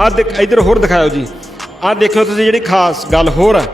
ਆ ਦੇਖ, ਇਧਰ ਹੋਰ ਦਿਖਾਓ ਜੀ। ਆ ਦੇਖਿਓ ਤੁਸੀਂ ਜਿਹੜੀ ਖਾਸ ਗੱਲ ਹੋਰ ਹੈ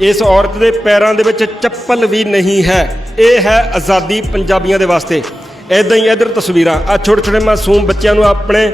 ਇਸ ਔਰਤ ਦੇ ਪੈਰਾਂ ਦੇ ਵਿੱਚ ਚੱਪਲ ਵੀ ਨਹੀਂ ਹੈ। ਇਹ ਹੈ ਆਜ਼ਾਦੀ ਪੰਜਾਬੀਆਂ ਦੇ ਵਾਸਤੇ। ਐਦਾਂ ਹੀ ਇਧਰ ਤਸਵੀਰਾਂ, ਆ ਛੋਟੇ ਛੋਟੇ ਮਾਸੂਮ ਬੱਚਿਆਂ ਨੂੰ ਆਪਣੇ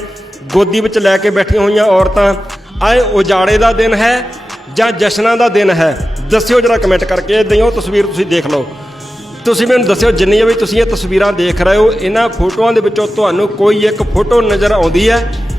ਗੋਦੀ ਵਿੱਚ ਲੈ ਕੇ ਬੈਠੀਆਂ ਹੋਈਆਂ ਔਰਤਾਂ, ਆਏ ਉਜਾੜੇ ਦਾ ਦਿਨ ਹੈ ਜਾਂ ਜਸ਼ਨਾਂ ਦਾ ਦਿਨ ਹੈ? ਦੱਸਿਓ ਜਰਾ ਕਮੈਂਟ ਕਰਕੇ ਐਦਾਂ ਹੀ ਉਹ ਤਸਵੀਰ ਤੁਸੀਂ ਦੇਖ ਲਓ। ਤੁਸੀਂ ਮੈਨੂੰ ਦੱਸਿਓ, ਜਿੰਨੀਆਂ ਵੀ ਤੁਸੀਂ ਇਹ ਤਸਵੀਰਾਂ ਦੇਖ ਰਹੇ ਹੋ, ਇਹਨਾਂ ਫੋਟੋਆਂ ਦੇ ਵਿੱਚੋਂ ਤੁਹਾਨੂੰ ਕੋਈ ਇੱਕ ਫੋਟੋ ਨਜ਼ਰ ਆਉਂਦੀ ਹੈ?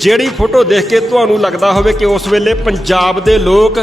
ਜਿਹੜੀ ਫੋਟੋ ਦੇਖ ਕੇ ਤੁਹਾਨੂੰ ਲੱਗਦਾ ਹੋਵੇ ਕਿ ਉਸ ਵੇਲੇ ਪੰਜਾਬ ਦੇ ਲੋਕ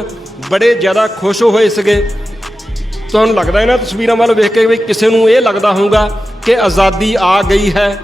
ਬੜੇ ਜ਼ਿਆਦਾ ਖੁਸ਼ ਹੋਏ ਸੀਗੇ। ਤੁਹਾਨੂੰ ਲੱਗਦਾ ਇਹਨਾਂ ਤਸਵੀਰਾਂ ਵੱਲ ਵੇਖ ਕੇ ਵੀ ਕਿਸੇ ਨੂੰ ਇਹ ਲੱਗਦਾ ਹੋਊਗਾ ਕਿ ਆਜ਼ਾਦੀ ਆ ਗਈ ਹੈ।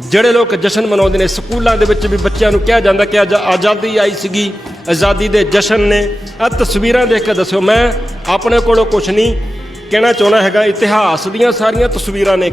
ਜਿਹੜੇ ਲੋਕ ਜਸ਼ਨ ਮਨਾਉਂਦੇ ਨੇ, ਸਕੂਲਾਂ ਦੇ ਵਿੱਚ ਵੀ ਬੱਚਿਆਂ ਨੂੰ ਕਿਹਾ ਜਾਂਦਾ ਕਿ ਅੱਜ ਆਜ਼ਾਦੀ ਆਈ ਸੀਗੀ, ਆਜ਼ਾਦੀ ਦੇ ਜਸ਼ਨ ਨੇ। ਆ ਤਸਵੀਰਾਂ ਦੇਖ ਕੇ ਦੱਸਿਓ, ਮੈਂ ਆਪਣੇ ਕੋਲੋਂ ਕੁਝ ਨਹੀਂ ਕਹਿਣਾ ਚਾਹੁੰਦਾ ਹੈਗਾ, ਇਤਿਹਾਸ ਦੀਆਂ ਸਾਰੀਆਂ ਤਸਵੀਰਾਂ ਨੇ।